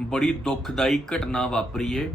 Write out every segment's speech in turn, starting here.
ਬੜੀ ਦੁਖਦਾਈ ਘਟਨਾ ਵਾਪਰੀ ਏ।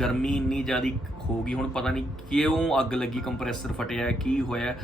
ਗਰਮੀ ਇੰਨੀ ਜ਼ਿਆਦੀ ਹੋ ਗਈ ਹੁਣ ਪਤਾ ਨਹੀਂ ਕਿਉਂ ਅੱਗ ਲੱਗੀ ਕੰਪਰੈਸਰ ਫਟਿਆ ਕੀ ਹੋਇਆ।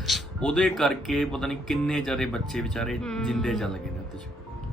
ਉਹਦੇ ਕਰਕੇ ਪਤਾ ਨਹੀਂ ਕਿੰਨੇ ਜ਼ਿਆਦੇ ਬੱਚੇ ਵਿਚਾਰੇ ਜਿੰਦੇ ਚੱਲ ਗਏ ਨੇ ਚ।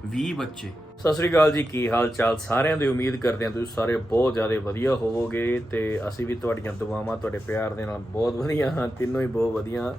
20 ਬੱਚੇ। ਸਤਿ ਸ੍ਰੀ ਅਕਾਲ ਜੀ ਕੀ ਹਾਲ ਚਾਲ? ਸਾਰਿਆਂ ਦੀ ਉਮੀਦ ਕਰਦੇ ਹਾਂ ਤੁਸੀਂ ਸਾਰੇ ਬਹੁਤ ਜ਼ਿਆਦਾ ਵਧੀਆ ਹੋਵੋਗੇ ਤੇ ਅਸੀਂ ਵੀ ਤੁਹਾਡੀਆਂ ਦੁਆਵਾਂ ਤੁਹਾਡੇ ਪਿਆਰ ਦੇ ਨਾਲ ਬਹੁਤ ਵਧੀਆ ਹਾਂ ਤਿੰਨੋਂ ਹੀ ਬਹੁਤ ਵਧੀਆ।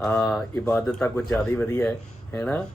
ਆ ਇਬਾਦਤ ਤਾਂ ਕੁਝ ਜ਼ਿਆਦਾ ਹੀ ਵਧੀਆ ਹੈ ਹੈਨਾ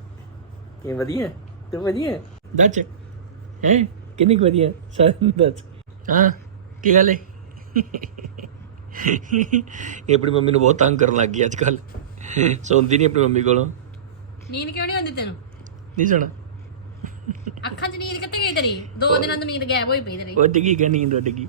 ਕੀ ਵਧੀਆ? ਤੇ ਵਧੀਆ? ਦੱਸ ਹੈ? ਕਿੰਨੀ ਕੁ ਵਧੀਆ? ਦੱਸ। ਹਾਂ ਕੀ ਗੱਲ ਹੈ ਇਹ ਆਪਣੀ ਮੰਮੀ ਨੂੰ ਬਹੁਤ ਤੰਗ ਕਰਨ ਲੱਗ ਗਈ ਅੱਜ ਕੱਲ ਸੌਂਦੀ ਨਹੀਂ ਆਪਣੀ ਮੰਮੀ ਕੋਲੋਂ। ਨੀਂਦ ਕਿਉਂ ਨਹੀਂ ਆਉਂਦੀ ਤੈਨੂੰ? ਨਹੀਂ ਸੁਣਾ। ਅੱਖਾਂ 'ਚ ਨੀਂਦ ਕਿੱਥੇ ਗਈ ਤੇਰੀ? ਦੋ ਦਿਨਾਂ ਤੋਂ ਨੀਂਦ ਗਾਇਬ ਹੋਈ ਪਈ ਤੇਰੀ। ਉੱਡ ਗਈ ਕਿ ਨੀਂਦ ਉੱਡ ਗਈ?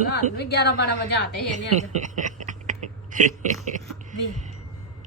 ਰਾਤ ਨੂੰ ਵੀ 11 12 ਵਜੇ ਆਤੇ ਇਹਨੇ ਅੱਜ। ਵੀ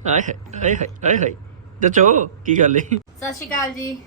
ਆਏ ਹਾਏ, ਆਏ ਹਾਏ ਆਏ ਹਾਏ। ਦੱਸੋ ਕੀ ਗੱਲ ਹੈ ਸਤਿ ਸ਼੍ਰੀ ਅਕਾਲ ਜੀ।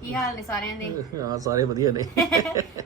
ਕੀ ਹਾਲ ਨੇ ਸਾਰਿਆਂ ਦੇ? ਹਾਂ ਸਾਰੇ ਵਧੀਆ ਨੇ।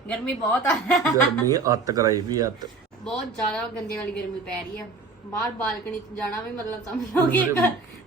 ਗਰਮੀ ਬਹੁਤ ਆ। ਗਰਮੀ ਅੱਤ ਕਰਾਈ ਵੀ ਅੱਤ। ਬਹੁਤ ਜ਼ਿਆਦਾ ਗੰਦੇ ਵਾਲੀ ਗਰਮੀ ਪੈ ਰਹੀ ਆ। ਬਾਹਰ ਬਾਲਕਨੀ 'ਚ ਜਾਣਾ ਵੀ ਮਤਲਬ ਸਮਝ ਕਿ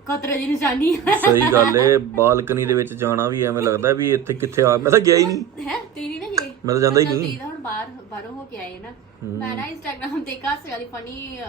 ਖਤਰੇ ਦੀ ਨਿਸ਼ਾਨੀ ਹੈ ਸਹੀ ਗੱਲ ਏ ਬਾਲਕਨੀ ਦੇ ਵਿੱਚ ਜਾਣਾ ਵੀ ਐਵੇਂ ਲੱਗਦਾ ਵੀ ਇੱਥੇ ਕਿੱਥੇ ਆ। ਮੈਂ ਤਾਂ ਗਿਆ ਹੀ ਨਹੀਂ। ਹੈ ਤੁਸੀਂ ਨਹੀਂ ਨਾ ਗਏ ਮੈਂ ਤਾਂ ਜਾਂਦਾ ਹੀ ਤੁਸੀਂ ਨਹੀਂ। ਤਾਂ ਹੁਣ ਬਾਹਰ ਬਾਹਰੋਂ ਹੋ ਕੇ ਆਏ ਨਾ। ਮੈਂ ਨਾ ਇੰਸਟਾਗ੍ਰam ਤੇ ਵਾਲੀ ਫਨੀ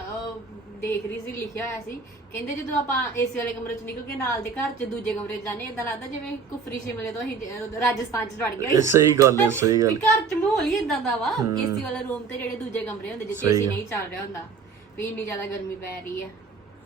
ਦੇਖ ਰਹੀ ਸੀ ਲਿਖਿਆ ਹੋਇਆ ਸੀ। ਕਹਿੰਦੇ ਜਦੋਂ ਆਪਾਂ ਏਸੀ ਵਾਲੇ ਕਮਰੇ ਚ ਨਿਕਲ ਕੇ ਨਾਲ ਦੇ ਘਰ ਚ ਦੂਜੇ ਕਮਰੇ ਚ ਜਾਂਦੇ ਇਦਾਂ ਲੱਗਦਾ ਜਿਵੇਂ ਕੁਫਰੀ ਸ਼ਿਮਲੇ ਤੋਂ ਅਸੀਂ ਰਾਜਸਥਾਨ ਚ ਵੜ ਗਏ ਇਹ ਸਹੀ ਗੱਲ ਏ ਸਹੀ ਵੀ ਗੱਲ ਘਰ ਚ ਮਾਹੌਲ ਹੀ ਇਦਾਂ ਦਾ ਵਾ। ਏਸੀ ਵਾਲਾ ਰੂਮ ਤੇ ਜਿਹੜੇ ਦੂਜੇ ਕਮਰੇ ਹੁੰਦੇ ਜਿੱਥੇ ਏਸੀ ਨਹੀਂ ਚੱਲ ਰਿਹਾ ਹੁੰਦਾ। ਵੀ ਇੰਨੀ ਜ਼ਿਆਦਾ ਗਰਮੀ ਪੈ ਰਹੀ ਆ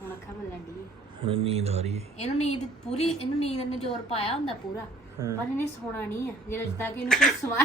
ਹੁਣ ਅੱਖਾਂ ਮੱਲਣ ਦੀ ਹੁਣ ਨੀਂਦ ਆ ਰਹੀ ਏ ਇਹਨੂੰ ਨੀਂਦ ਪੂਰੀ ਇਹਨੂੰ ਨੀਂਦ ਨੇ ਜ਼ੋਰ ਪਾਇਆ ਹੁੰਦਾ ਪੂਰਾ। ਪਰ ਇਹਨੇ ਸੋਣਾ ਨਹੀਂ ਆ ਜਿਹੜਾ ਤੱਕ ਇਹਨੂੰ ਕੋਈ ਸਵਾ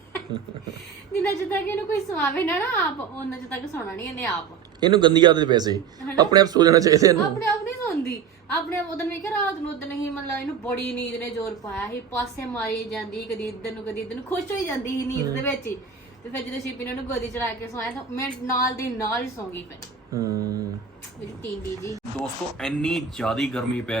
ਜਿੰਨਾ ਚਿਰ ਤੱਕ ਇਹਨੂੰ ਕੋਈ ਸਵਾਵੇ ਨਾ ਨਾ ਆਪ ਉਹਨਾਂ ਚਿਰ ਤੱਕ ਸੋਣਾ ਨਹੀਂ ਇਹਨੇ ਆਪ। ਇਹਨੂੰ ਗੰਦੀ ਆਦਤ ਪੈਸੇ ਆਪਣੇ ਆਪ ਸੋ ਜਾਣਾ ਚਾਹੀਦਾ ਇਹਨੂੰ। ਆਪਣੇ ਆਪ ਨਹੀਂ ਸੌਂਦੀ। ਆਪਣੇ ਆਪ ਉਦੋਂ ਵੀ ਕਿ ਰਾਤ ਨੂੰ ਉਦੋਂ ਹੀ ਮਤਲਬ ਇਹਨੂੰ ਬੜੀ ਨੀਂਦ ਨੇ ਜ਼ੋਰ ਪਾਇਆ ਸੀ। ਪਾਸੇ ਮਾਰੀ ਜਾਂਦੀ ਕਦੀ ਇੱਧਰ ਨੂੰ ਕਦੀ ਇੱਧਰ ਨੂੰ। ਖੁਸ਼ ਹੋਈ ਜਾਂਦੀ ਸੀ ਨੀਂਦ ਦੇ ਵਿੱਚ ਹੀ। ਤੇ ਫਿਰ ਜਦੋਂ ਸ਼ਿਪੀ ਨੇ ਉਹਨੂੰ ਗੋਦੀ ਚੜਾ ਕੇ ਸਵਾਇਆ ਤਾਂ ਮੈਂ ਨਾਲ ਦੀ ਨਾਲ ਹੀ ਸੌਂ ਗਈ ਫਿਰ। ਹੂੰ। ਮੇਰੀ ਟੀਂਡੀ ਜੀ। ਦੋਸਤੋ ਇੰਨੀ ਜ਼ਿਆਦੀ ਗਰਮੀ ਪੈ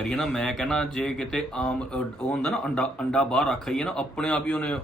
ਰਹੀ ਹੈ ਨਾ ਮੈਂ ਕਹਿੰਦਾ ਜੇ ਕਿਤੇ ਆਮ ਉਹ ਹੁੰਦਾ ਨਾ ਅੰਡਾ ਅੰਡਾ ਬਾਹਰ ਰੱਖ ਆਈਏ ਨਾ ਆਪਣੇ ਆਪ ਹੀ ਉਹਨੇ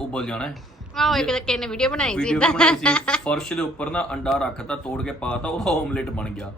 ਉਬਲ ਜਾਣਾ ਹੈ। ਆਹ ਇੱਕ ਕਿਸੇ ਨੇ ਵੀਡੀਓ ਬਣਾਈ ਵੀਡੀਓ ਬਣਾਈ ਸੀ। ਫਰਸ਼ ਦੇ ਉੱਪਰ ਨਾ ਅੰਡਾ ਰੱਖਤਾ ਤੋੜ ਕੇ ਪਾਤਾ ਉਹਦਾ ਆਮਲੇਟ ਬਣ ਗਿਆ।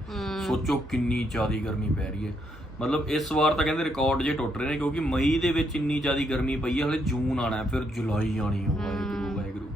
ਸੋਚੋ ਕਿੰਨੀ ਜ਼ਿਆਦੀ ਗਰਮੀ ਪੈ ਰਹੀ ਹੈ। ਮਤਲਬ ਇਸ ਵਾਰ ਤਾਂ ਕਹਿੰਦੇ ਰਿਕਾਰਡ ਜੇ ਟੁੱਟ ਰਹੇ ਨੇ ਕਿਉਂਕਿ ਮਈ ਦੇ ਵਿੱਚ ਇੰਨੀ ਜ਼ਿਆਦੀ ਗਰਮੀ ਪਈ ਹੈ ਹਲੇ ਜੂਨ ਆਣਾ ਹੈ ਫਿਰ ਜੁਲਾਈ ਆਣੀ ਹੈ। ਵਾਹਿਗੁਰੂ ਵਾਹਿਗੁਰੂ।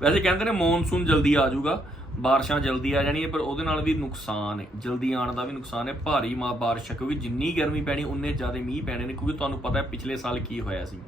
ਵੈਸੇ ਕਹਿੰਦੇ ਨੇ ਮੌਨਸੂਨ ਜਲਦੀ ਆ ਜਾਊਗਾ ਬਾਰਿਸ਼ਾਂ ਜਲਦੀ ਆ ਜਾਣੀਆਂ ਪਰ ਉਹਦੇ ਨਾਲ ਵੀ ਨੁਕਸਾਨ ਹੈ। ਜਲਦੀ ਆਉਣ ਦਾ ਵੀ ਨੁਕਸਾਨ ਹੈ। ਭਾਰੀ ਮਾ ਬਾਰਿਸ਼ ਕਿਉਂਕਿ ਜਿੰਨੀ ਗਰਮੀ ਪੈਣੀ ਉਨੇ ਜ਼ਿਆਦਾ ਮੀਂਹ ਪੈਣੇ ਨੇ ਕਿਉਂਕਿ ਤੁਹਾਨੂੰ ਪਤਾ ਹੈ ਪਿਛਲੇ ਸਾਲ ਕੀ ਹੋਇਆ ਸੀ।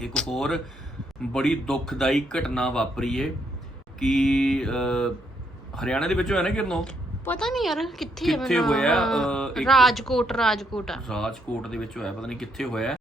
ਇੱਕ ਹੋਰ ਬੜੀ ਦੁਖਦਾਈ ਘਟਨਾ ਵਾਪਰੀ ਏ ਕਿ ਹਰਿਆਣਾ ਦੇ ਵਿੱਚ ਹੋਇਆ ਨਾ ਕਿਰਨੋ? ਪਤਾ ਨਹੀਂ ਯਾਰ ਕਿੱਥੇ ਕਿੱਥੇ ਹੋਇਆ ਅਹ, ਇੱਕ ਰਾਜਕੋਟ ਰਾਜਕੋਟ ਆ। ਰਾਜਕੋਟ ਦੇ ਵਿੱਚ ਹੋਇਆ ਪਤਾ ਨਹੀਂ ਕਿੱਥੇ ਹੋਇਆ।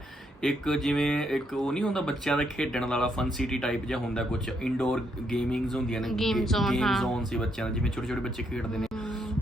ਇੱਕ ਜਿਵੇਂ ਇੱਕ ਉਹ ਨਹੀਂ ਹੁੰਦਾ ਬੱਚਿਆਂ ਦਾ ਖੇਡਣ ਵਾਲਾ ਫਨ ਸਿਟੀ ਟਾਈਪ ਜਿਹਾ ਹੁੰਦਾ ਕੁਝ ਇਨਡੋਰ ਗੇਮਿੰਗਸ ਹੁੰਦੀਆਂ ਨੇ ਗੇਮ ਜ਼ੋਨ ਸੀ ਬੱਚਿਆਂ ਦਾ ਜਿਵੇਂ ਛੋਟੇ ਛੋਟੇ ਬੱਚੇ ਖੇਡਦੇ ਨੇ।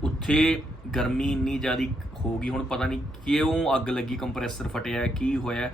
ਉੱਥੇ ਗਰਮੀ ਇੰਨੀ ਜ਼ਿਆਦੀ ਹੋ ਗਈ ਹੁਣ ਪਤਾ ਨਹੀਂ ਕਿਉਂ ਅੱਗ ਲੱਗੀ ਕੰਪਰੈਸਰ ਫਟਿਆ ਕੀ ਹੋਇਆ।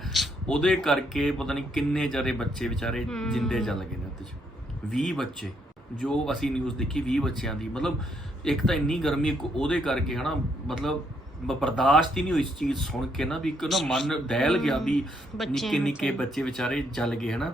ਉਹਦੇ ਕਰਕੇ ਪਤਾ ਨਹੀਂ ਕਿੰਨੇ ਜ਼ਿਆਦੇ ਬੱਚੇ ਵਿਚਾਰੇ ਜਿੰਦੇ ਚੱਲ ਗਏ ਨੇ ਉੱਤੇ ਚ। 20 ਬੱਚੇ ਜੋ ਅਸੀਂ ਨਿਊਜ਼ ਦੇਖੀ 20 ਬੱਚਿਆਂ ਦੀ ਮਤਲਬ ਇੱਕ ਤਾਂ ਇੰਨੀ ਗਰਮੀ ਇੱਕ ਉਹਦੇ ਕਰਕੇ ਹਨਾ ਮਤਲਬ ਬਰਦਾਸ਼ਤ ਹੀ ਨਹੀਂ ਹੋਈ ਇਸ ਚੀਜ਼ ਸੁਣ ਕੇ ਨਾ ਵੀ ਇੱਕ ਨਾ ਮਨ ਦਹਿਲ ਗਿਆ ਵੀ ਨਿੱਕੇ ਨਿੱਕੇ ਬੱਚੇ ਵਿਚਾਰੇ ਜਲ ਗਏ ਹਨਾ।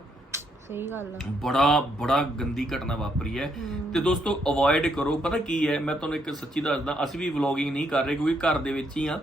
ਸਹੀ ਗੱਲ ਆ। ਬੜਾ ਬੜਾ ਗੰਦੀ ਘਟਨਾ ਵਾਪਰੀ ਹੈ। ਤੇ ਦੋਸਤੋ ਅਵੋਇਡ ਕਰੋ। ਪਤਾ ਕੀ ਹੈ? ਮੈਂ ਤੁਹਾਨੂੰ ਇੱਕ ਸੱਚੀ ਦੱਸਦਾ ਅਸੀਂ ਵੀ ਵਲੌਗਿੰਗ ਨਹੀਂ ਕਰ ਰਹੇ ਕਿਉਂਕਿ ਘਰ ਦੇ ਵਿੱਚ ਹੀ ਆ।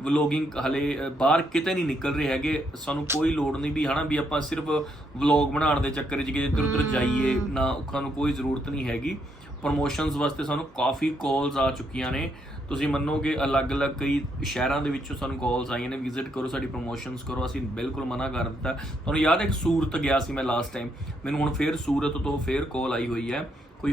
ਵਲੌਗਿੰਗ ਹਲੇ ਬਾਹਰ ਕਿਤੇ ਨਹੀਂ ਨਿਕਲ ਰਹੇ ਹੈਗੇ। ਸਾਨੂੰ ਕੋਈ ਲੋੜ ਨਹੀਂ ਵੀ ਹਨਾ ਵੀ ਆਪਾਂ ਸਿਰਫ ਵਲੌਗ ਬਣਾਉਣ ਦੇ ਚੱਕਰ ਵਿੱਚ ਕਿ ਇੱਧਰ ਉੱਧਰ ਜਾਈਏ ਨਾ ਅੱਖਾਂ ਨੂੰ ਕੋਈ ਜ਼ਰੂਰਤ ਨਹੀਂ ਹੈਗੀ। ਪ੍ਰੋਮੋਸ਼ਨਸ ਵਾਸਤੇ ਸਾਨੂੰ ਕਾਫੀ ਕਾਲਸ ਆ ਚੁੱਕੀਆਂ ਨੇ। ਤੁਸੀਂ ਮੰਨੋਗੇ ਅਲੱਗ-ਅਲੱਗ ਕਈ ਸ਼ਹਿਰਾਂ ਦੇ ਵਿੱਚੋਂ ਸਾਨੂੰ ਕਾਲਸ ਆਈਆਂ ਨੇ ਵਿਜ਼ਿਟ ਕਰੋ, ਸਾਡੀ ਪ੍ਰੋਮੋਸ਼ਨਸ ਕਰੋ, ਅਸੀਂ ਬਿਲਕੁਲ ਮਨਾ ਕਰ ਦਿੱਤਾ। ਤੁਹਾਨੂੰ ਯਾਦ ਹੈ ਕਿ ਸੂਰਤ ਗਿਆ ਸੀ ਮੈਂ ਲਾਸਟ ਟਾਈਮ ਮੈਨੂੰ ਹੁਣ ਫੇਰ ਸੂਰਤ ਤੋਂ ਫੇਰ ਕਾਲ ਆਈ ਹੋਈ ਹੈ। ਕੋਈ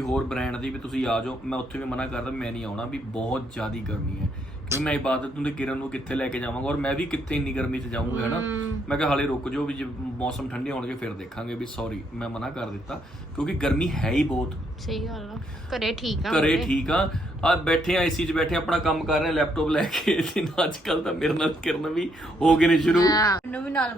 ਹੋਰ ਬ੍ਰਾਂਡ ਦੀ ਵੀ ਤੁਸੀਂ ਆ ਜਾਓ, ਮੈਂ ਉੱਥੇ ਵੀ ਮਨਾ ਕਰਦਾ, ਮੈਂ ਨਹੀਂ ਆਉਣਾ, ਵੀ ਬਹੁਤ ਜ਼ਿਆਦਾ ਗਰਮੀ ਹੈ। ਕਿਉਂਕਿ ਮੈਂ ਇਬਾਦਤ ਨੂੰ ਤੇ ਕਿਰਨ ਨੂੰ ਕਿੱਥੇ ਲੈ ਕੇ ਜਾਵਾਂਗਾ ਔਰ ਮੈਂ ਵੀ ਕਿੱਥੇ ਇੰਨੀ ਗਰਮੀ 'ਚ ਜਾਊਂਗਾ ਹੈਨਾ? ਮੈਂ ਕਿਹਾ ਹਾਲੇ ਰੁਕ ਜਾਓ ਵੀ ਜੇ ਮੌਸਮ ਠੰਡੇ ਹੋਣਗੇ ਫਿਰ ਦੇਖਾਂਗੇ ਵੀ ਸੌਰੀ ਮੈਂ ਮਨਾ ਕਰ ਦਿੱਤਾ ਕਿਉਂਕਿ ਗਰਮੀ ਹੈ ਹੀ ਬਹੁਤ। ਸਹੀ ਗੱਲ ਆ। ਘਰੇ ਠੀਕ ਆ ਘਰੇ ਠੀਕ ਆ। ਆ ਬੈਠੇ ਆ ਏਸੀ 'ਚ ਬੈਠੇ ਆਪਣਾ ਕੰਮ ਕਰ ਰਹੇ ਲੈਪਟਾਪ ਲੈ ਕੇ ਤੇ ਅੱਜ ਕੱਲ ਤਾਂ ਮੇਰੇ ਨਾਲ ਕਿਰਨ ਵੀ ਹੋ ਗਏ ਨੇ ਸ਼ੁਰੂ। ਮੈਨੂੰ ਵੀ ਨਾਲ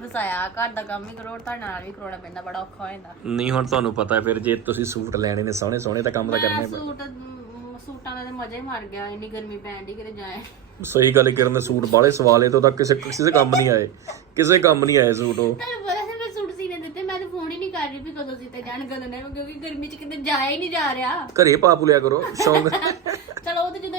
ਫਸਾਇਆ ਘਰ ਦਾ ਕੰਮ ਹੀ ਕਰੋ ਤੁਹਾਡੇ ਨਾਲ ਵੀ ਕਰੋਣਾ ਪੈਂਦਾ ਬੜਾ ਔਖਾ ਹੋ ਜਾਂਦਾ। ਨਹੀਂ ਹੁਣ ਤੁਹਾਨੂੰ ਪਤਾ ਫਿਰ ਜੇ ਤੁਸੀਂ ਸੂਟ ਲੈਣੇ ਨੇ ਸੋਹਣੇ ਸੋਹਣੇ ਤਾਂ ਕੰਮ ਤਾਂ ਕਰਨਾ ਮੈਂ ਸੂਟ ਮ, ਸੂਟਾਂ ਦਾ ਤੇ ਮਜ਼ਾ ਹੀ ਮਾਰ ਗਿਆ ਇੰਨੀ ਗਰਮੀ ਪੈਣ ਦੀ ਕਿਤੇ ਜਾਏ। ਸਹੀ ਗੱਲ ਕਿਰਨ ਨੇ ਸੂਟ ਬਾਲੇ ਸਵਾਲੇ ਤੋਂ ਤਾਂ ਕਿਸੇ ਕਿਸੇ ਦੇ ਕੰਮ ਨਹੀਂ ਆਏ ਕਿਸੇ ਕੰਮ ਨਹੀਂ ਆਏ ਸੂਟ ਉਹ। ਤੁਹਾਨੂੰ ਪਤਾ ਸੀ ਮੈਂ ਸੂਟ ਸੀਨੇ ਦਿੱਤੇ ਮੈਂ ਤਾਂ ਫੋਨ ਹੀ ਨਹੀਂ ਕਰ ਰਹੀ ਵੀ ਕਦੋਂ ਸੀਤੇ ਜਾਣ ਕਦੋਂ ਨਹੀਂ ਕਿਉਂਕਿ ਗਰਮੀ 'ਚ ਕਿਤੇ ਜਾਇਆ ਹੀ ਨਹੀਂ ਜਾ ਰਿਹਾ। ਘਰੇ ਪਾਪ ਲਿਆ ਕਰੋ ਸ਼ੌਂਕ। ਚਲੋ ਉਹ ਤੇ ਜਦੋਂ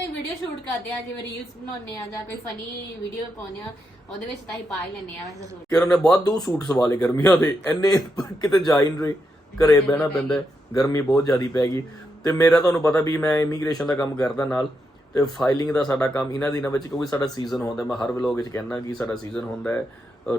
ਇਹ ਵੀਡੀਓ ਸ਼ੂਟ ਕਰਦੇ ਆ ਜਿਵੇਂ ਰੀਲਸ ਬਣਾਉਂਦੇ ਆ ਜਾਂ ਕੋਈ ਫਨੀ ਵੀਡੀਓ ਪਾਉਂਦੇ ਆ ਉਹਦੇ ਵਿੱਚ ਤਾਂ ਹੀ ਪਾ ਹੀ ਲੈਂਦੇ ਆ ਵੈਸੇ ਸੂਟ। ਕਿਰਨ ਨੇ ਬਹੁਤ ਦੂ ਸੂਟ ਸਵਾਲੇ ਗਰਮੀਆਂ ਦੇ ਐਨੇ ਕਿਤੇ ਜਾ ਹੀ ਨਹੀਂ ਰਹੇ ਘਰੇ ਬਹਿਣਾ ਪੈਂਦਾ ਹੈ, ਗਰਮੀ ਬਹੁਤ ਜ਼ਿਆਦੀ ਪੈ ਗਈ। ਤੇ ਮੇਰਾ ਤੁਹਾਨੂੰ ਪਤਾ ਵੀ ਮੈਂ ਇਮੀਗ੍ਰੇਸ਼ਨ ਦਾ ਕੰਮ ਕਰਦਾ ਨਾਲ ਤੇ ਫਾਈਲਿੰਗ ਦਾ ਸਾਡਾ ਕੰਮ ਇਹਨਾਂ ਦਿਨਾਂ ਵਿੱਚ, ਕਿਉਂਕਿ ਸਾਡਾ ਸੀਜ਼ਨ ਹੁੰਦਾ ਮੈਂ ਹਰ ਵਲੋਗ ਵਿੱਚ ਕਹਿੰਦਾ ਕਿ ਸਾਡਾ ਸੀਜ਼ਨ ਹੁੰਦਾ ਹੈ।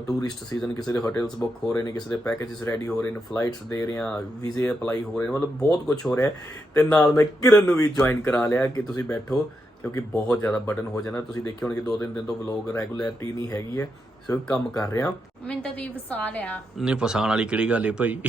ਟੂਰਿਸਟ ਸੀਜ਼ਨ ਕਿਸੇ ਦੇ ਹੋਟਲਸ ਬੁੱਕ ਹੋ ਰਹੇ ਨੇ, ਕਿਸੇ ਦੇ ਪੈਕੇजेस ਰੈਡੀ ਹੋ ਰਹੇ ਨੇ ਫਲਾਈਟਸ ਦੇ ਰਹੇ ਆ ਵੀਜ਼ੇ ਅਪਲਾਈ ਹੋ ਰਹੇ ਨੇ, ਮਤਲਬ ਬਹੁਤ ਕੁਝ ਹੋ ਰਿਹਾ ਹੈ। ਤੇ ਨਾਲ ਮੈਂ ਕਿਰਨ ਨੂੰ ਵੀ ਜੁਆਇਨ ਕਰਾ ਲਿਆ ਕਿ ਤੁਸੀਂ ਬੈਠੋ, ਕਿਉਂਕਿ ਬਹੁਤ ਜ਼ਿਆਦਾ ਬਟਨ ਹੋ ਜਾਣਾ। ਤੁਸੀਂ ਦੇਖਿਓ ਕਿ ਦੋ ਤਿੰਨ ਦਿਨ ਤੋਂ ਵਲੋਗ ਰੈਗੂਲਰਿਟੀ ਨਹੀਂ ਹੈਗੀ ਹੈ। ਸੋ ਕੰਮ ਕਰ ਰਿਹਾ। ਮੈਨੂੰ ਤਾਂ ਤੁਸੀਂ ਵਸਾ ਲਿਆ ਨਹੀਂ ਫਸਾਣ ਵਾਲੀ ਕਿਹੜੀ ਗੱਲ ਹੈ ਭਾਈ?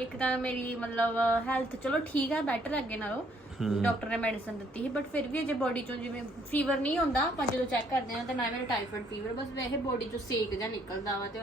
ਇੱਕ ਤਾਂ ਮੇਰੀ ਮਤਲਬ ਹੈਲਥ ਚਲੋ ਠੀਕ ਆ ਬੈਟਰ ਅੱਗੇ ਨਾਲੋਂ। ਡਾਕਟਰ ਨੇ ਮੈਡੀਸਨ ਦਿੱਤੀ ਸੀ ਬਟ ਫਿਰ ਵੀ ਅਜੇ ਬੋਡੀ ਚੋਂ ਜਿਵੇਂ ਫੀਵਰ ਨਹੀਂ ਹੁੰਦਾ ਆਪਾਂ ਜਦੋਂ ਚੈੱਕ ਕਰਦੇ ਹਾਂ ਤਾਂ ਨਾ ਮੇਰਾ ਟਾਈਫਾਇਡ ਫੀਵਰ ਬਸ ਵੈਸੇ ਬੋਡੀ ਚੋਂ ਸੇਕ ਜਾਂ ਨਿਕਲਦਾ ਵਾ ਤੇ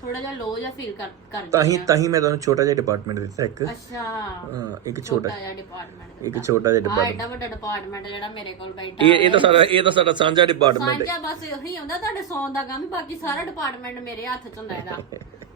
ਥੋੜਾ ਜਿਹਾ ਲੋ ਜਾਂ ਫੀਲ ਕਰ ਕਰ ਤਾਂ ਹੀ ਤਾਂ ਹੀ ਮੈਂ ਤੁਹਾਨੂੰ ਛੋਟਾ ਜਿਹਾ ਡਿਪਾਰਟਮੈਂਟ ਦਿੱਤਾ ਇੱਕ। ਅੱਛਾ। ਹਾਂ, ਇੱਕ ਛੋਟਾ ਜਿਹਾ ਡਿਪਾਰਟਮੈਂਟ ਇੱਕ ਛੋਟਾ ਜਿਹਾ ਆ ਡਿਪਾਰਟਮੈਂਟ ਐਡਾ ਵੱਡਾ ਡਿਪਾਰਟਮੈਂਟ ਜਿਹੜਾ ਮੇਰੇ ਕੋਲ ਬੈਠਾ ਇਹ ਇਹ ਤਾਂ ਸਾਡਾ ਇਹ ਤਾਂ ਸਾਡਾ ਸਾਂਝਾ ਡਿਪਾਰਟਮੈਂਟ ਹੈ। ਸਾਂਝਾ ਬਸ ਉਹੀ ਹੁੰਦਾ ਤੁਹਾਡੇ ਸੌਣ ਦਾ ਕੰਮ ਬਾਕੀ ਸਾਰਾ ਡਿਪਾਰਟਮੈਂਟ ਮੇਰੇ ਹੱਥ 'ਚ ਹੁੰਦਾ ਇਹਦਾ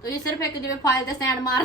ਤੁਸੀਂ ਸਿਰਫ ਇੱਕ ਜਿਵੇਂ ਫਾਈਲ ਤੇ ਸੈਂਡ ਮਾਰ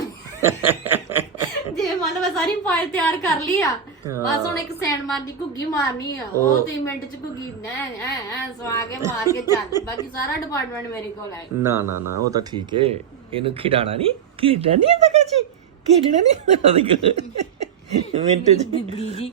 ਜਿਵੇਂ ਮੰਨ ਲਓ ਮੈਂ ਸਾਰੀ ਫਾਈਲ ਤਿਆਰ ਕਰ ਲਈ ਆ। ਬਸ ਹੁਣ ਇੱਕ ਸੈਂਡ ਮਾਰਨੀ ਘੁੱਗੀ ਮਾਰਨੀ ਆ। ਉਹ 3 ਮਿੰਟ 'ਚ ਘੁੱਗੀ ਐ ਐ ਐ ਸਵਾ ਕੇ ਮਾਰ ਕੇ ਚੱਲ। ਬਾਕੀ ਸਾਰਾ ਡਿਪਾਰਟਮੈਂਟ ਮੇਰੇ ਕੋਲ ਹੈ। ਨਾ ਨਾ ਨਾ ਉਹ ਤਾਂ ਠੀਕ ਹੈ ਇਹਨੂੰ ਖਿਡਾਣਾ ਨਹੀਂ ਖੇਡਣਾ ਨਹੀਂ ਹੁੰਦਾ ਕਾਚੀ ਖੇਡਣਾ ਨਹੀਂ ਹੁੰਦਾ ਦੇਖ ਮਿੰਟ ਚ।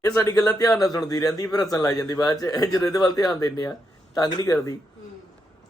ਇਹ ਸਾਡੀ ਗੱਲਾਂ ਧਿਆਨ ਨਾਲ ਸੁਣਦੀ ਰਹਿੰਦੀ ਫਿਰ ਹੱਸਣ ਲੱਗ ਜਾਂਦੀ ਬਾਅਦ ਚ। ਇਹ ਜਦੋਂ ਇਹਦੇ ਵੱਲ ਧਿਆਨ ਦਿੰਦੇ ਆ ਤੰਗ ਨਹੀਂ ਕਰਦੀ।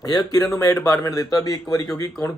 ਇਹ ਕਿਰਨ ਨੂੰ ਮੈਂ ਡਿਪਾਰਟਮੈਂਟ ਦਿੱਤਾ ਵੀ ਇੱਕ ਵਾਰੀ ਕਿਉਂਕਿ ਹੁਣ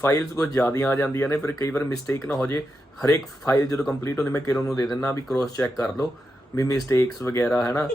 ਫਾਈਲਸ ਕੁਝ ਜ਼ਿਆਦੀਆਂ ਆ ਜਾਂਦੀਆਂ ਨੇ ਫਿਰ ਕਈ ਵਾਰ ਮਿਸਟੇਕ ਨਾ ਹੋ ਜੇ। ਹਰੇਕ ਫਾਈਲ ਜਦੋਂ ਕੰਪਲੀਟ ਹੁੰਦੀ, ਮੈਂ ਕਿਰਨ ਨੂੰ ਦੇ ਦਿੰਦਾ ਵੀ ਕ੍ਰੋਸ ਚੈੱਕ ਕਰ ਲਓ, ਵੀ ਮਿਸਟੇਕਸ ਵਗੈਰਾ ਹੈ ਨਾ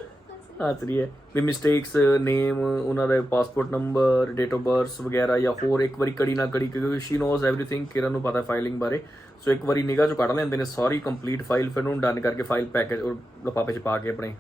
ਆਤਰੀ ਹੈ। ਵੀ ਮਿਸਟੇਕਸ ਨੇਮ ਉਹਨਾਂ ਦਾ passport number date of birth ਵਗੈਰਾ ਜਾਂ ਹੋਰ ਇੱਕ ਵਾਰੀ ਕੜੀ ਨਾ ਕੜੀ, ਕਿਉਂਕਿ ਸ਼ੀ ਨੋਜ਼ ਐਵਰੀਥਿੰਗ ਕਿਰਨ ਨੂੰ ਪਤਾ ਫਾਈਲਿੰਗ ਬਾਰੇ। ਸੋ ਇੱਕ ਵਾਰੀ ਨਿਗਾਹ ਚੋਂ ਕੱਢ ਲੈਂਦੇ ਨੇ ਸਾਰੀ ਕੰਪਲੀਟ ਫਾਈਲ ਫਿਰ ਉਹਨੂੰ ਡਨ ਕਰਕੇ ਫਾਈਲ ਪੈਕੇਜ ਉਹ ਲਿਫਾਫੇ ਚ ਪਾ ਕੇ ਆਪਣੇ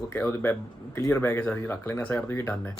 ਓਕੇ ਉਹਦੇ ਕਲੀਅਰ ਬੈਗ 'ਚ ਅਸੀਂ ਰੱਖ ਲੈਣਾ ਸਾਈਡ ਤੇ ਵੀ ਡਨ ਹੈ।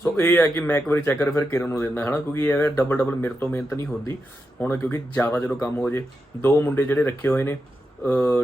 ਸੋ ਇਹ ਹੈ ਕਿ ਮੈਂ ਇੱਕ ਵਾਰੀ ਚੈੱਕ ਕਰ ਫਿਰ ਕਿਰਨ ਨੂੰ ਦਿੰਦਾ ਹਨਾ? ਕਿਉਂਕਿ ਇਹ ਡਬਲ ਡਬਲ ਮੇਰੇ ਤੋਂ ਮਿਹਨਤ ਨਹੀਂ ਹੁੰਦੀ। ਹੁਣ ਕਿਉਂਕਿ ਜ਼ਿਆਦਾ ਜਦੋਂ ਕੰਮ ਹੋ ਜੇ ਦੋ ਮੁੰਡੇ ਜਿਹੜੇ ਰੱਖੇ ਹੋਏ ਨੇ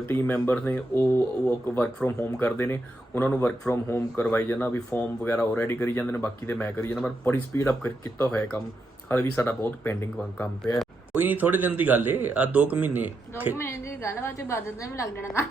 ਟੀਮ ਮੈਂਬਰਸ ਨੇ ਉਹ ਵਰਕ ਫਰੋਮ ਹੋਮ ਕਰਦੇ ਨੇ। ਉਹਨਾਂ ਨੂੰ ਵਰਕ ਫਰੋਮ ਹੋਮ ਕਰਵਾਈ ਜਾਂਦਾ ਵੀ ਫਾਰਮ ਵਗੈਰਾ ਉਹ ਰੈਡੀ ਕਰੀ ਜਾਂਦੇ ਨੇ ਬਾਕੀ ਤੇ ਮੈਂ ਕਰੀ ਜਾਂਦਾ ਪਰ ਬੜੀ ਸਪੀਡ ਅਪ ਕੀਤਾ ਹੋਇਆ ਕੰਮ। ਹਾਲੇ ਵੀ ਸਾਡਾ ਬਹੁਤ ਪੈਂਡਿੰਗ ਕੰਮ ਪਿਆ। ਕੋਈ ਨਹੀਂ ਥੋੜੇ ਦਿਨ ਦੀ ਗੱਲ ਏ ਆ 2 ਕੁ ਮਹੀਨੇ ਦੋ ਮਹੀਨੇ ਦੀ ਗੱਲ ਬਾਅਦ ਚ ਬਾਦਲ ਦਾ ਵੀ ਲੱਗ ਜਾਣਾ ਨਾ।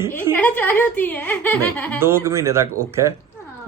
ਇਹ ਕਿਹੜਾ ਚਾਹ ਹੋਤੀ ਹੈ? ਨਹੀਂ 2 ਕੁ ਮਹੀਨੇ ਤੱਕ ਔਖਾ ਹੈ।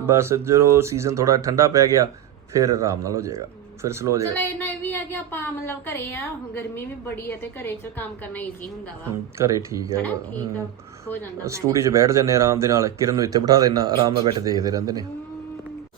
ਬਸ ਜਦੋਂ ਸੀਜ਼ਨ ਥੋੜਾ ਠੰਡਾ ਪੈ ਗਿਆ ਫਿਰ ਆਰਾਮ ਨਾਲ ਹੋ ਜਾਏਗਾ ਫਿਰ ਸਲੋ ਹੋ ਜਾਏਗਾ। ਚਲੋ ਇੰਨਾ ਇਹ ਵੀ ਆ ਕਿ ਆਪਾਂ ਮਤਲਬ ਘਰੇ ਆ ਗਰਮੀ ਵੀ ਬੜੀ ਹੈ ਤੇ ਘਰੇ ਚ ਕੰਮ ਕਰਨਾ ਈਜ਼ੀ ਹੁੰਦਾ ਵਾ। ਹਮ, ਘਰੇ ਠੀਕ ਹੈ। ਠੀਕ ਆ, ਹੋ ਜਾਂਦਾ ਸਟੂਡੀਓ 'ਚ ਬੈਠ ਜੰਨੇ ਆਰਾਮ ਦੇ ਨਾਲ ਕਿਰਨ ਨੂੰ ਇੱਥੇ ਬਿਠਾ ਦੇਣਾ ਆਰਾਮ ਨਾਲ ਬੈਠੇ ਦੇਖਦੇ ਰਹਿੰਦੇ ਨੇ।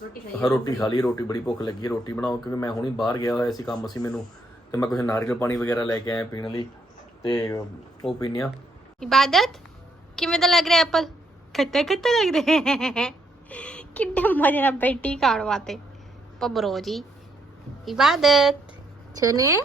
ਰੋਟੀ ਖਾਈ ਹਾਂ ਰੋਟੀ ਖਾ ਲਈ ਰੋਟੀ ਬੜੀ ਭੁੱਖ ਲੱਗੀ ਹੈ ਰੋਟੀ ਬਣਾਓ ਕਿਉਂਕਿ ਮੈਂ ਹੁਣੀ ਬਾਹਰ ਗਿਆ ਹੋਇਆ ਸੀ ਕੰਮ ਸੀ ਮੈਨੂੰ ਤੇ ਮੈਂ ਕੁਝ ਨਾਰੀਅਲ ਪਾਣੀ ਵਗੈਰਾ ਲੈ ਕੇ ਆਇਆ ਪੀਣ ਲਈ ਤੇ ਉਹ ਪੀਨੇ ਆ ਇਬਾਦਤ ਕਿਵੇਂ ਦਾ ਲੱਗ ਰਿਹਾ ਐਪਲ? ਖੱਟਾ ਖੱਟਾ ਲੱਗ ਰਿਹਾ ਹੈ। ਮਜ਼ੇ ਨਾਲ ਬੈਠੀ ਖਾਣ ਵਾਤੇ ਪਬਰੋ ਜੀ ਇਬਾਦਤ। ਸੁਨੇ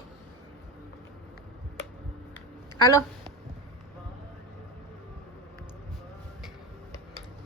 ਹਲੋ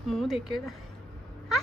ਮੂੰਹ ਦੇਖਿਓ ਇਹਦਾ। ਹਾਂ।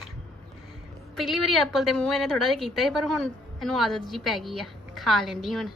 ਪਹਿਲੀ ਵਾਰੀ ਐਪਲ ਤੇ ਮੂੰਹ ਇਹਨੇ ਥੋੜਾ ਜਿਹਾ ਕੀਤਾ ਸੀ ਪਰ ਹੁਣ ਇਹਨੂੰ ਆਦਤ ਜੀ ਪੈ ਗਈ ਆ ਖਾ ਲੈਂਦੀ ਹੁਣ।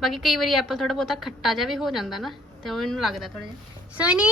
ਬਾਕੀ ਕਈ ਵਾਰੀ ਐਪਲ ਥੋੜਾ ਬਹੁਤਾ ਖੱਟਾ ਜਿਹਾ ਵੀ ਹੋ ਜਾਂਦਾ ਨਾ ਤੇ ਉਹ ਇਹਨੂੰ ਲੱਗਦਾ ਥੋੜਾ ਜਿਹਾ। ਸੋਨੀ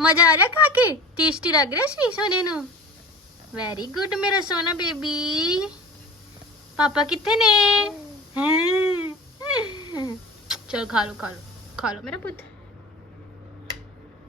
ਮਜ਼ਾ ਆ ਰਿਹਾ ਖਾ ਕੇ? ਟੇਸਟੀ ਲੱਗ ਰਿਹਾ ਸੀ ਸੋਨੇ ਨੂੰ। ਵੈਰੀ ਗੁੱਡ ਮੇਰਾ ਸੋਨਾ ਬੇਬੀ। ਪਾਪਾ ਕਿੱਥੇ ਨੇ? ਹੈਂ? ਚਲ ਖਾ ਲੋ ਖਾ ਲੋ ਖਾ ਲੋ ਮੇਰਾ ਪੁੱਤ।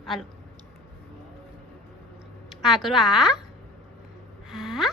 ਆ ਲੋ ਆ ਕਰੋ, ਆ। ਹਾਂ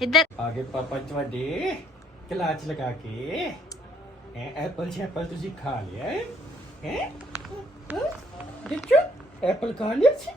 ਇੱਧਰ। ਆਗੇ ਪਾਪਾ ਤੁਹਾਡੇ ਕਲਾਚ ਲਗਾ ਕੇ। ਐ ਐਪਲ ਸ਼ੈਪਲ ਤੁਸੀਂ ਖਾ ਲਿਆ ਹੈ ਹੈ? ਦੇਖੋ ਐਪਲ ਖਾ ਲਿਆ ਸੀ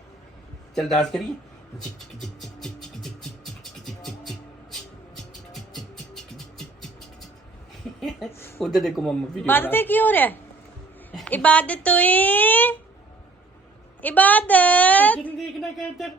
ਚਲ ਦਾਸ ਕਰੀਏ ਜਿਕ ਜਿਕ ਜਿਕ ਜਿਕ ਜਿਕ ਜਿਕ ਜਿਕ ਜਿਕ ਜਿਕ ਜਿਕ ਜਿਕ ਜਿਕ ਉਧਰ ਦੇਖੋ ਮੰਮਾ ਵੀਡੀਓ ਇਬਾਦਤ ਇਹ ਕੀ ਹੋ ਰਿਹਾ ਇਬਾਦਤ ਓਏ ਇਬਾਦਤ ਦੇਖਣਾ ਕਿ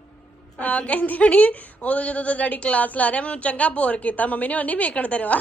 ਆ ਕਹਿੰਦੀ ਹੁਣੀ ਉਦੋਂ ਜਦੋਂ ਤਾਂ ਡੈਡੀ ਕਲਾਸ ਲਾ ਰਿਹਾ ਮੈਨੂੰ ਚੰਗਾ ਬੋਰ ਕੀਤਾ ਮੰਮੀ ਨੇ ਉਹ ਨਹੀਂ ਵੇਖਣ ਤੇਰੇ ਵਾ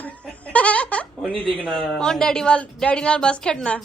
ਉਹ ਨਹੀਂ ਦੇਖਣਾ ਹੁਣ ਡੈਡੀ ਵੱਲ ਡੈਡੀ ਨਾਲ ਬਸ ਖੇਡਣਾ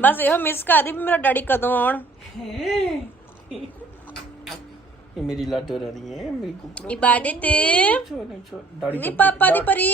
ਬਸ ਇਹੋ ਮਿਸ ਕਰਦੀ ਵੀ ਮੇਰਾ ਡੈਡੀ ਕਦੋਂ ਆਉਣ। ਇਹ ਮੇਰੀ ਲੱਟ ਰਹੀ ਹੈ ਮੇਰੀ ਕੁਕੜਾ। ਇਬਾਦਤ ਛੋਟੇ ਛੋਟੇ ਦਾੜੀ ਨੀ ਪਾਪਾ ਦੀ ਪਰੀ।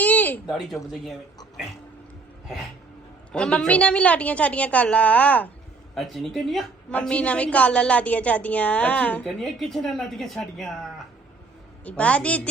ਦਾੜੀ ਚੁੱਪ ਜਾਈਏ ਐਵੇਂ ਮੰਮੀ ਨਾਲ ਵੀ ਲਾਡੀਆਂ ਚਾਡੀਆਂ ਕਰ ਲਾ। ਅੱਛੀ ਨਹੀਂ ਕਰਨੀਆਂ? ਮੰਮੀ ਨਾਲ ਵੀ ਕਾਲਾ ਲਾਡੀਆਂ ਚਾਦੀਆਂ ਅੱਛੀ ਨਹੀਂ ਕਰਨੀਆਂ? ਕਿਚਨ ਨਾਲ ਲੱਦੀਆਂ ਸਾਡੀਆਂ ਇਬਾਦਤ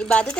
ਇਬਾਦਤ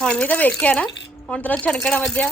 ਹੁਣ ਵੀ ਤਾਂ ਵੇਖਿਆ ਨਾ ਹੁਣ ਤੇਰਾ ਛਣਕਣਾ ਵੱਜਿਆ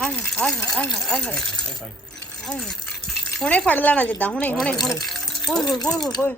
ਆਏ ਆਏ ਆਏ ਆਏ ਆਏ ਹੁਣੇ ਫੜ ਲੈਣਾ ਜਿੱਦਾਂ ਹੁਣੇ ਹੁਣੇ ਹੁਣੇ ਹੋਏ ਹੋਏ ਹੋਏ ਹੋਏ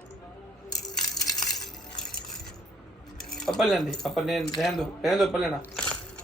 ਆਪਾਂ ਲੈਂਦੇ ਆਪਾਂ ਨੇ ਰਹਿਣ ਦੋ ਰਹਿਣ ਦੋ ਆਪਾਂ ਲੈਣਾ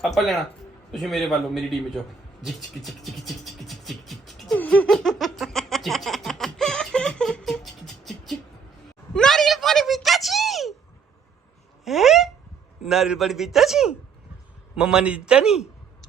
ਆਪਾਂ ਲੈਣਾ ਤੁਸੀਂ ਮੇਰੇ ਵੱਲੋਂ ਮੇਰੀ ਟੀਮ ਚੋਂ ਜਿਕ ਜਿਕ ਜਿਕ ਜਿਕ ਜਿਕ ਜਿਕ ਜਿਕ ਜਿਕ ਜਿਕ ਨਾਰੀਅਲ ਪਾਣੀ ਪੀਤਾ ਸੀ ਹੈ ਨਾਰੀਅਲ ਪਾਣੀ ਪੀਤਾ ਸੀ ਮੰਮਾ ਨੇ ਦਿੱਤਾ ਨਹੀਂ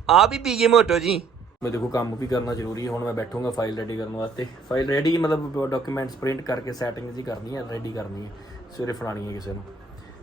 ਆ ਵੀ ਪੀ ਗਏ ਮੋਟੋ ਜੀ ਮੈਂ ਦੇਖੋ ਕੰਮ ਵੀ ਕਰਨਾ ਜ਼ਰੂਰੀ ਹੈ ਹੁਣ ਮੈਂ ਬੈਠੂੰਗਾ ਫਾਈਲ ਰੈਡੀ ਕਰਨ ਵਾਸਤੇ ਫਾਈਲ ਰੈਡੀ ਮਤਲਬ ਡਾਕੂਮੈਂਟਸ ਪ੍ਰਿੰਟ ਕਰਕੇ ਸੈਟਿੰਗ ਜੀ ਕਰਨੀ ਹੈ ਰੈਡੀ ਕਰਨੀ ਹੈ ਸਵੇਰੇ ਫੜਾਣੀ ਹੈ ਕਿਸੇ ਨੂੰ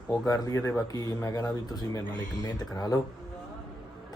ਉਹ ਕਰ ਲਈਏ ਤੇ ਬਾਕੀ ਮੈਂ ਕਹਿੰਦਾ ਵੀ ਤੁਸੀਂ ਮੇਰੇ ਨਾਲ ਇੱਕ ਮਿਹਨਤ ਕਰਾ ਲਓ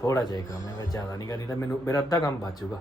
ਥੋੜਾ ਜਿਹਾ ਹੀ ਕੰਮ ਹੈ ਮੈਂ ਜ਼ਿਆਦਾ ਨਹੀਂ ਕਰਨੀ ਤਾਂ ਮੈਨੂੰ ਮੇਰਾ ਅੱਧਾ ਕੰਮ ਬਚ ਜਾਊਗਾ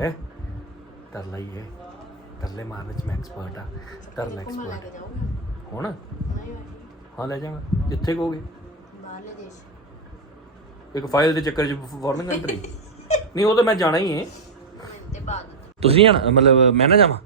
ਹੈ ਤਰਲਾ ਹੀ ਹੈ ਤਰਲੇ ਮਾਰਨ ਚ ਮੈਂ ਐਕਸਪਰਟ ਆ ਤਰਲਾ ਐਕਸਪਰਟ ਹੁਣ ਹਾਂ ਲੈ ਜਾਵਾਂਗਾ ਜਿੱਥੇ ਕਹੋਗੇ ਬਾਹਰਲੇ ਦੇਸ਼ ਇੱਕ ਫਾਈਲ ਦੇ ਚੱਕਰ 'ਚ ਫੋਰਨ ਕੰਟਰੀ ਨਹੀਂ ਉਹ ਤਾਂ ਮੈਂ ਜਾਣਾ ਹੀ ਹੈ ਤੇ ਤੁਸੀਂ ਜਾਣਾ? ਮਤਲਬ ਮੈਂ ਨਾ ਜਾਵਾਂ?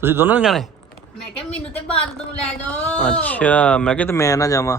ਤੁਸੀਂ ਦੋਨੋਂ ਨੇ ਜਾਣਾ ਹੈ? ਮੈਂ ਕਿਹਾ ਮੈਨੂੰ ਤੇ ਬਾਅਦ ਤੋਂ ਲੈ ਜਾਓ। ਅੱਛਾ ਮੈਂ ਕਿਹਾ ਤੇ ਮੈਂ ਨਾ ਜਾਵਾਂ।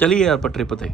ਚਲੀਏ ਆਪਾਂ ਟ੍ਰਿਪ ਤੇ।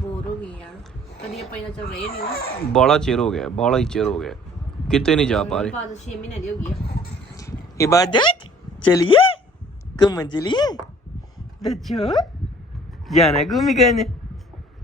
ਬੋਰ ਹੋ ਗਈ ਯਾਰ। ਕਦੀ ਆਪਾਂ ਇਹਨਾਂ ਚ ਰਹੇ ਨਹੀਂ ਨਾ। ਬਾਲਾ ਚਿਰ ਹੋ ਗਿਆ ਬਾਲਾ ਹੀ ਚਿਰ ਹੋ ਗਿਆ। ਕਿਤੇ ਨਹੀਂ ਜਾ ਪਾ ਰਹੇ। ਬਾਅਦ 6 ਮਹੀਨੇ ਦੀ ਹੋ ਗਈ ਆ। ਇਬਾਦਤ ਚਲਿਏ? ਘੁੰਮਣ ਚਲਿਏ? ਦੱਸੋ। ਜਾਣਾ ਘੁੰਮੀ ਕਰਨ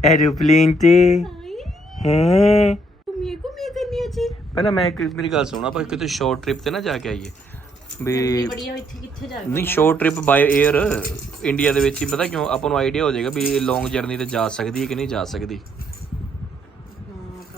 ਐਰੋਪਲੇਨ ਤੇ ਹੈ ਘੁੰਮੀਏ ਘੁੰਮੀਏ ਕਰਨੀ ਆ ਜੀ ਪਹਿਲਾਂ ਮੈਂ ਇੱਕ ਮੇਰੀ ਗੱਲ ਸੁਣਾ ਆਪਾਂ ਕਿਤੇ ਸ਼ਾਰਟ ਟ੍ਰਿਪ ਤੇ ਨਾ ਜਾ ਕੇ ਆਈਏ। ਵੀ ਬੜੀ ਆ ਇੱਥੇ ਕਿੱਥੇ ਜਾ ਨਹੀਂ short trip by air India ਦੇ ਵਿੱਚ ਹੀ ਪਤਾ ਕਿਉਂ ਆਪਾਂ ਨੂੰ ਆਈਡੀਆ ਹੋ ਜਾਏਗਾ ਵੀ ਇਹ ਲੌਂਗ ਜਰਨੀ ਤੇ ਜਾ ਸਕਦੀ ਹੈ ਕਿ ਨਹੀਂ ਜਾ ਸਕਦੀ।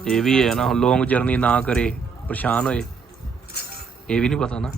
ਇਹ ਵੀ ਹੈ ਨਾ ਲੌਂਗ ਜਰਨੀ ਨਾ ਕਰੇ ਪਰੇਸ਼ਾਨ ਹੋਏ। ਇਹ ਵੀ ਨਹੀਂ ਪਤਾ ਨਾ।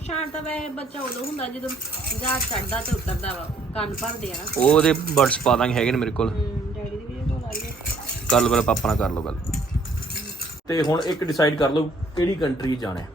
ਪਛਾਣ ਤਾਂ ਵੈਸੇ ਬੱਚਾ ਉਦੋਂ ਹੁੰਦਾ ਜਦੋਂ ਜਹਾਜ਼ ਚੜਦਾ ਤੇ ਉਤਰਦਾ ਵਾ ਕੰਨ ਭਰਦੇ ਆ ਨਾ। ਉਹ ਉਹਦੇ ਬਰਡਸ ਪਾ ਦਾਂਗੇ ਹੈਗੇ ਨੇ ਮੇਰੇ ਕੋਲ। ਹਮ, ਡੈਡੀ ਦੀ ਵੀਡੀਓ ਕੋਲ ਆਈ ਹੈ ਕਰ ਲਓ ਪਹਿਲਾਂ ਪਾਪਾ ਨਾਲ ਕਰ ਲਓ ਗੱਲ। ਤੇ ਹੁਣ ਇੱਕ ਡਿਸਾਈਡ ਕਰ ਲਓ ਕਿਹੜੀ ਕੰਟਰੀ ਜਾਣਾ ਹੈ।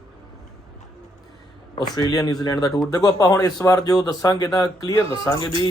ਆਸਟ੍ਰੇਲੀਆ ਨਿਊਜ਼ੀਲੈਂਡ ਦਾ ਟੂਰ ਦੇਖੋ ਆਪਾਂ ਹੁਣ ਇਸ ਵਾਰ ਜੋ ਦੱਸਾਂਗੇ ਤਾਂ ਕਲੀਅਰ ਦੱਸਾਂਗੇ ਵੀ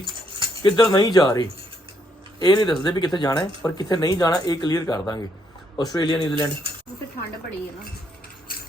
ਕਿੱਧਰ ਨਹੀਂ ਜਾ ਰਹੇ। ਇਹ ਨਹੀਂ ਦੱਸਦੇ ਵੀ ਕਿੱਥੇ ਜਾਣਾ ਹੈ ਪਰ ਕਿੱਥੇ ਨਹੀਂ ਜਾਣਾ ਇਹ ਕਲੀਅਰ ਕਰ ਦਾਂਗੇ। Australia New Zealand. ਉੱਥੇ ਠੰਡ ਬੜੀ ਹੈ ਨਾ।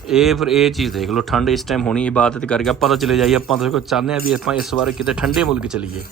ਇਹ ਫਿਰ ਇਹ ਚੀਜ਼ ਦੇਖ ਲਓ ਠੰਡ ਇਸ ਟਾਈਮ ਹੋਣੀ ਇਬਾਦਤ ਕਰਕੇ ਆਪਾਂ ਤਾਂ ਚਲੇ ਜਾਈਏ ਆਪਾਂ ਤਾਂ ਚਾਹੁੰਦੇ ਆ ਵੀ ਆਪਾਂ ਇਸ ਵਾਰ ਕਿਤੇ ਠੰਡੇ ਮੁਲਕ ਚਲੀਏ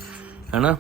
ਹੈਨਾ?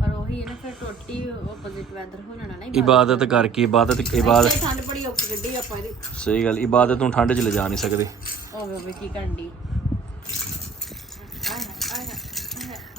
ਪਰ ਉਹੀ ਹੈ ਨਾ ਫਿਰ ਟੋਟੀ ਆਪੋਜ਼ਿਟ ਵੈਦਰ ਹੋ ਜਾਣਾ ਨਾ ਇਬਾਦਤ ਕਰਕੇ ਇਬਾਦਤ ਇਬਾਦਤ ਇੱਥੇ ਠੰਡ ਬੜੀ ਔਖੀ ਗੱਡੀ ਆਪਾਂ ਇਹਦੇ। ਸਹੀ ਗੱਲ ਇਬਾਦਤ ਨੂੰ ਠੰਡ 'ਚ ਲਿਜਾ ਨਹੀਂ ਸਕਦੇ। ਓਵੇ ਓਵੇ ਕੀ ਕਰਨ ਦੀ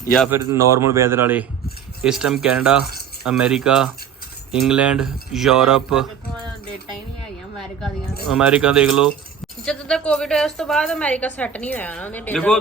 ਜਾਂ ਫਿਰ ਨਾਰਮਲ ਵੈਦਰ ਵਾਲੇ ਇਸ time Canada America England Europe. Data ਹੀ ਨਹੀਂ ਹੈਗੀਆਂ ਅਮਰੀਕਾ ਦੀਆਂ ਤੇ। ਅਮਰੀਕਾ ਦੇਖ ਲਓ ਜਦੋਂ ਦਾ ਕੋਵਿਡ ਹੋਇਆ ਉਸ ਤੋਂ ਬਾਅਦ ਅਮਰੀਕਾ ਸੈੱਟ ਨਹੀਂ ਹੋਇਆ ਦੇਖੋ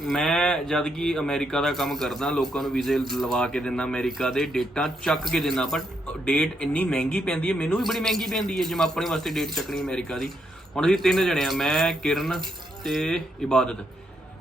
ਮੈਂ ਜਦ ਕਿ ਅਮਰੀਕਾ ਦਾ ਕੰਮ ਕਰਦਾ ਲੋਕਾਂ ਨੂੰ ਵੀਜ਼ੇ ਲਵਾ ਕੇ ਦਿੰਦਾ ਅਮਰੀਕਾ ਦੇ ਡੇਟਾਂ ਚੱਕ ਕੇ ਦਿੰਦਾ ਪਰ ਡੇਟ ਇੰਨੀ ਮਹਿੰਗੀ ਪੈਂਦੀ ਹੈ ਮੈਨੂੰ ਵੀ ਬੜੀ ਮਹਿੰਗੀ ਪੈਂਦੀ ਹੈ ਜਿਵੇਂ ਆਪਣੇ ਵਾਸਤੇ ਡੇਟ ਚੱਕਣੀ ਅਮਰੀਕਾ ਦੀ। ਹੁਣ ਅਸੀਂ ਤਿੰਨ ਜਣੇ ਆ ਮੈਂ ਕਿਰਨ ਤੇ ਇਬਾਦਤ।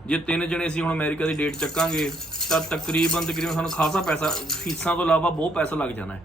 ਜੇ ਤਿੰਨ ਜਣੇ ਅਸੀਂ ਹੁਣ ਅਮਰੀਕਾ ਦੀ ਡੇਟ ਚੱਕਾਂਗੇ ਤਾਂ ਤਕਰੀਬਨ ਤਕਰੀਬਨ ਸਾਨੂੰ ਖਾਸਾ ਪੈਸਾ ਫੀਸਾਂ ਤੋਂ ਇਲਾਵਾ ਬਹੁਤ ਪੈਸਾ ਲੱਗ ਜਾਣਾ ਹੈ।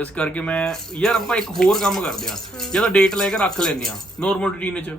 ਇਸ ਕਰਕੇ ਮੈਂ ਯਾਰ ਆਪਾਂ ਇੱਕ ਹੋਰ ਕੰਮ ਕਰਦੇ ਆ ਜਿਹਦਾ ਡੇਟ ਲੈ ਕੇ ਰੱਖ ਲੈਂਦੇ ਆ ਨਾਰਮਲ ਰੂਟੀਨ ਚ।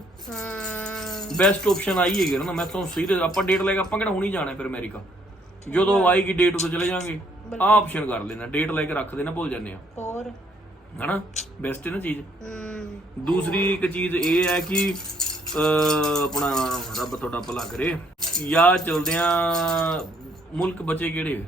ਬੈਸਟ ਆਪਸ਼ਨ ਆਈ ਹੈਗੀ ਨਾ ਮੈਂ ਤੁਹਾਨੂੰ ਸਹੀ ਦੱਸ- ਆਪਾਂ ਡੇਟ ਲੈ ਕੇ ਆਪਾਂ ਕਿਹੜਾ ਹੁਣੀ ਜਾਣਾ ਫਿਰ ਅਮਰੀਕਾ ਜਦੋਂ ਆਏਗੀ ਡੇਟ ਉਦੋਂ ਚਲੇ ਜਾਾਂਗੇ। ਆਹ ਆਪਸ਼ਨ ਕਰ ਲੈਣਾ ਡੇਟ ਲੈ ਕੇ ਰੱਖ ਦੇਣਾ ਭੁੱਲ ਜਾਂਦੇ ਆ ਹੋਰ? ਹਨਾ? ਬੈਸਟ ਹੈ ਨਾ ਚੀਜ਼। ਦੂਸਰੀ ਇੱਕ ਚੀਜ਼ ਇਹ ਹੈ ਕਿ ਆਪਣਾ ਰੱਬ ਤੁਹਾਡਾ ਭਲਾ ਕਰੇ। ਜਾਂ ਚਲਦੇ ਆ ਮੁਲਕ ਬਚੇ ਕਿਹੜੇ?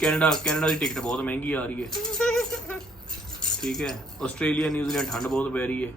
ਕੈਨੇਡਾ ਕੈਨੇਡਾ ਦੀ ਟਿਕਟ ਬਹੁਤ ਮਹਿੰਗੀ ਆ ਰਹੀ ਹੈ। ਠੀਕ ਹੈ? ਆਸਟ੍ਰੇਲੀਆ ਨਿਊਜ਼ੀਲੈਂਡ ਠੰਡ ਬਹੁਤ ਪੈ ਰਹੀ ਹੈ।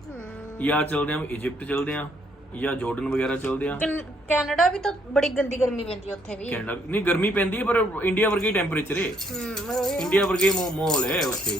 ਜਾਂ ਚਲਦੇ ਆ ਇਜਿਪਟ ਚਲਦੇ ਆ ਜਾਂ ਜਾਰਡਨ ਵਗੈਰਾ ਚਲਦੇ ਆ ਕੈਨ- ਕੈਨੇਡਾ ਵੀ ਤਾਂ ਬੜੀ ਗੰਦੀ ਗਰਮੀ ਪੈਂਦੀ ਉੱਥੇ ਵੀ। ਕੈਨੇਡਾ ਨਹੀਂ ਗਰਮੀ ਪੈਂਦੀ ਹੈ ਪਰ ਇੰਡੀਆ ਵਰਗੇ ਟੈਂਪਰੇਚਰ ਹੈ। ਹਮ ਪਰ ਉਹ ਇੰਡੀਆ ਵਰਗੇ ਮੋ- ਮਾਹੌਲ ਹੈ ਉੱਥੇ।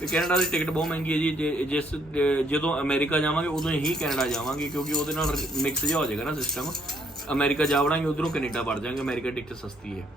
ਤੇ ਕੈਨੇਡਾ ਦੀ ਟਿਕਟ ਬਹੁਤ ਮਹਿੰਗੀ ਹੈ ਜੀ ਜੇ- ਜਿਸ ਜਦੋਂ ਅਮਰੀਕਾ ਜਾਵਾਂਗੇ ਉਦੋਂ ਹੀ ਕੈਨੇਡਾ ਜਾਵਾਂਗੇ ਕਿਉਂਕਿ ਉਹਦੇ ਨਾਲ ਮਿਕਸ ਜਿਹਾ ਹੋ ਜਾਏਗਾ ਨਾ ਸਿਸਟਮ ਅਮਰੀਕਾ ਜਾ ਵੜਾਂਗੇ ਉਧਰੋਂ ਕੈਨੇਡਾ ਵੜ ਜਾਾਂਗੇ ਅਮਰੀਕਾ ਟਿਕਟ ਸਸਤੀ ਹੈ।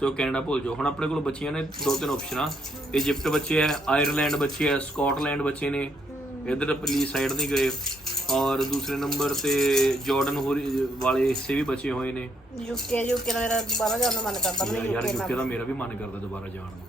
ਸੋ ਕੈਨੇਡਾ ਭੁੱਲ ਜਾਓ। ਹੁਣ ਆਪਣੇ ਕੋਲ ਬੱਚੀਆਂ ਨੇ ਦੋ ਤਿੰਨ ਆਪਸ਼ਨਾਂ ਇਜਿਪਟ ਬੱਚੇ ਹੈ ਆਇਰਲੈਂਡ ਬੱਚੇ ਹੈ ਸਕਾਟਲੈਂਡ ਬੱਚੇ ਨੇ। ਇਧਰ ਪਲੀ ਸਾਈਡ ਨਹੀਂ ਗਏ। ਔਰ ਦੂਸਰੇ ਨੰਬਰ ਤੇ ਜਾਰਡਨ ਹੋਰੀ ਵਾਲੇ ਹਿੱਸੇ ਵੀ ਬਚੇ ਹੋਏ ਨੇ। ਯੂਕੇ ਯੂਕੇ ਦਾ ਮੇਰਾ ਦੁਬਾਰਾ ਜਾਣ ਦਾ ਮਨ ਕਰਦਾ ਯਾਰ ਯਾਰ ਯੂਕੇ ਦਾ ਮੇਰਾ ਵੀ ਮਨ ਕਰਦਾ ਦੁਬਾਰਾ ਜਾਣ ਨੂੰ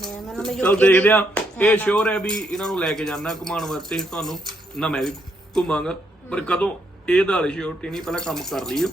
ਮੈਂ ਮੈਨੂੰ ਮੈਂ ਚਲ ਦੇਖਦੇ ਆ। ਇਹ ਸ਼ੋਰ ਹੈ ਵੀ ਇਹਨਾਂ ਨੂੰ ਲੈ ਕੇ ਜਾਣਾ ਘੁਮਾਉਣ ਵਾਸਤੇ। ਤੁਹਾਨੂੰ ਨਾ ਮੈਂ ਵੀ ਘੁੰਮਾਂਗਾ ਪਰ ਕਦੋਂ ਇਹ ਦਾ ਸ਼ੋਰਟੀ ਨਹੀਂ ਪਹਿਲਾਂ ਕੰਮ ਕਰ ਲਈਏ।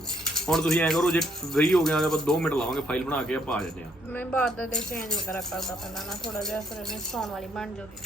ਹੁਣ ਤੁਸੀਂ ਐਂ ਕਰੋ ਜੇ ਫ੍ਰੀ ਹੋ ਗਿਆ ਆਪਾਂ 2 ਮਿੰਟ ਲਾਵਾਂਗੇ ਫਾਈਲ ਬਣਾ ਕੇ ਆਪਾਂ ਆ ਜਾਂਦੇ ਆ ਮੈਂ ਬਾਅਦ ਦੇ ਚੇਂਜ ਵਗੈਰਾ ਕਰਦਾ ਪਹਿਲਾਂ ਨਾ ਥੋੜਾ ਜਿਹਾ ਫਿਰ ਇਹਨੇ ਸੌਣ ਵਾਲੀ ਬਣ ਜਾਊਗੀ।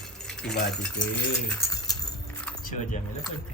ਇਬਾਦਤ ਛੋ ਜਾ ਮੇਰਾ ਪੁੱਤ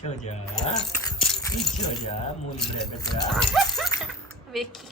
ਛੋ ਜਾ। ਨੀ ਛੋ ਜਾ ਮੂਲ ਬ੍ਰੈਡ ਤੇਰਾ। ਵੇਖੀ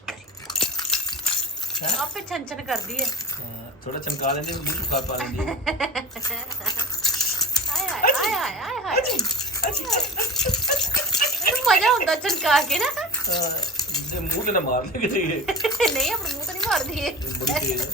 ਆਪੇ ਛੰਛਨ ਕਰਦੀ ਹੈ। ਥੋੜਾ ਚਮਕਾ ਲੈਂਦੇ ਮੂੰਹ ਚ ਪਾ ਲੈਂਦੇ। ਹਾਏ ਹਾਏ ਹਾਏ ਹਾਏ ਹਾਏ ਮਜ਼ਾ ਹੁੰਦਾ ਚਨਕਾ ਕੇ ਨਾ। ਤੇ ਮੂੰਹ ਤੇ ਨਾ ਮਾਰ ਲੈ ਕਿਤੇ। ਇਹ ਨਹੀਂ ਆਪਣੇ ਮੂੰਹ ਤੇ ਨਹੀਂ ਮਾਰਦੀ ਇਹ। ਇਹ ਬੜੀ ਤੇਜ਼ ਹੈ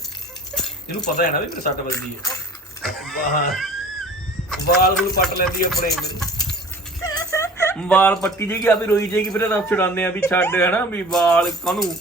ਇਹਨੂੰ ਪਤਾ ਹੈ ਨਾ ਵੀ ਮੇਰੇ ਸੱਟ ਵੱਜਦੀ ਹੈ। ਵਾਹ। ਵਾਲ ਨੂੰ ਪੱਟ ਲੈਂਦੀ ਹੈ ਆਪਣੇ ਮੇਰੇ ਵਾਲ ਪੱਟੀ ਜੇਗੀ ਆ ਵੀ ਰੋਈ ਜੇਗੀ ਫਿਰ ਇਹਦਾ ਛਡਾਉਂਦੇ ਆ ਵੀ ਛੱਡ ਹੈ ਨਾ ਵੀ ਵਾਲ ਕਾਹਨੂੰ?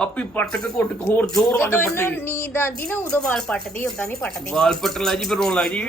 ਆਪੀ ਪੱਟ ਕੇ ਘੁੱਟ ਕੇ ਹੋਰ ਜ਼ੋਰ ਲਾ ਜਦੋਂ ਕੇ ਇਹਨੂੰ ਪੱਟੇਗੀ ਨੀਂਦ ਆਂਦੀ ਨਾ ਉਦੋਂ ਵਾਲ ਪੱਟਦੀ ਉਦਾਂ ਨਹੀਂ ਪੱਟਦੀ। ਵਾਲ ਪੱਟਣ ਲੱਗ ਜੀ ਫਿਰ ਰੋਣ ਲੱਗ ਜੀ।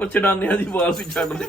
ਪਛੜਾਉਂਦੇ ਆ ਜੀ ਵਾਲ ਵੀ ਛੱਡ ਦੇ।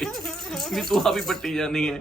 ਵੀ ਤੂੰ ਆ ਵੀ ਪੱਟੀ ਜਾਨੀ ਹੈ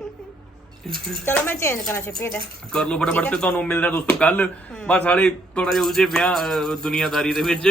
ਚਲੋ ਮੈਂ ਚੇਂਜ ਕਰਾਂ ਚਿੱਪੇ ਦਾ। ਕਰ ਲਓ ਫਟਾਫਟ ਤੇ ਤੁਹਾਨੂੰ ਮਿਲਦਾ ਦੋਸਤੋ ਕੱਲ ਬਸ ਹਾਲੇ ਥੋੜਾ ਜਿਹਾ ਉਲਝੇ ਵਿਆਹ ਅਹ, ਦੁਨੀਆਦਾਰੀ ਦੇ ਵਿੱਚ।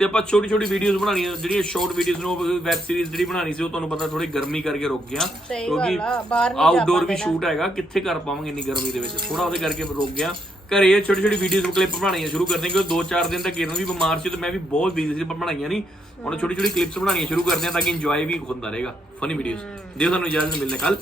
ਤੇ ਆਪਾਂ ਛੋਟੀ ਛੋਟੀ ਵੀਡੀਓਜ਼ ਬਣਾਉਣੀਆਂ ਜਿਹੜੀਆਂ ਸ਼ਾਰਟ ਵੀਡੀਓਜ਼ ਨੂੰ ਵੈਬ ਸੀਰੀਜ਼ ਜਿਹੜੀ ਬਣਾਉਣੀ ਸੀ ਉਹ ਤੁਹਾਨੂੰ ਪਤਾ ਥੋੜੀ ਗਰਮੀ ਕਰਕੇ ਰੁਕ ਗਿਆ ਜਾ ਆਊਟਡੋਰ ਵੀ ਸ਼ੂਟ ਹੈਗਾ ਕਿੱਥੇ ਕਰ ਪਾਵਾਂਗੇ ਇੰਨੀ ਗਰਮੀ ਦੇ ਵਿੱਚ? ਥੋੜਾ ਉਹਦੇ ਕਰਕੇ ਰੁਕ ਗਿਆ। ਘਰੇ ਇਹ ਛੋਟੀ ਛੋਟੀ ਵੀਡੀਓਜ਼ ਕਲਿੱਪ ਬਣਾਉਣੀਆਂ ਸ਼ੁਰੂ ਕਰਦੇ ਹਾਂ ਕਿਉਂਕਿ ਦੋ ਚਾਰ ਦਿਨ ਤੱਕ ਕਿਰਨ ਵੀ ਬਿਮਾਰ ਸੀ ਤੇ ਮੈਂ ਵੀ ਬਹੁਤ ਬਿਜ਼ੀ ਸੀ ਪਰ ਬਣਾਈਆਂ ਨਹੀਂ। ਹੁਣ ਛੋਟੀ ਛੋਟੀ ਕਲਿੱਪਸ ਬਣਾਉਣੀਆਂ ਸ਼ੁਰੂ ਕਰਦੇ ਹਾਂ ਤਾਂ ਕਿ ਇੰਜੋਏ ਵੀ ਹੁੰਦਾ ਰਹੇਗਾ। ਫਨੀ ਵੀਡੀਓਜ਼ ਜੇ ਤੁਹਾਨੂੰ ਇਜਾਜ਼ਤ ਮਿਲਣੇ ਕੱਲ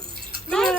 ਬਾਏ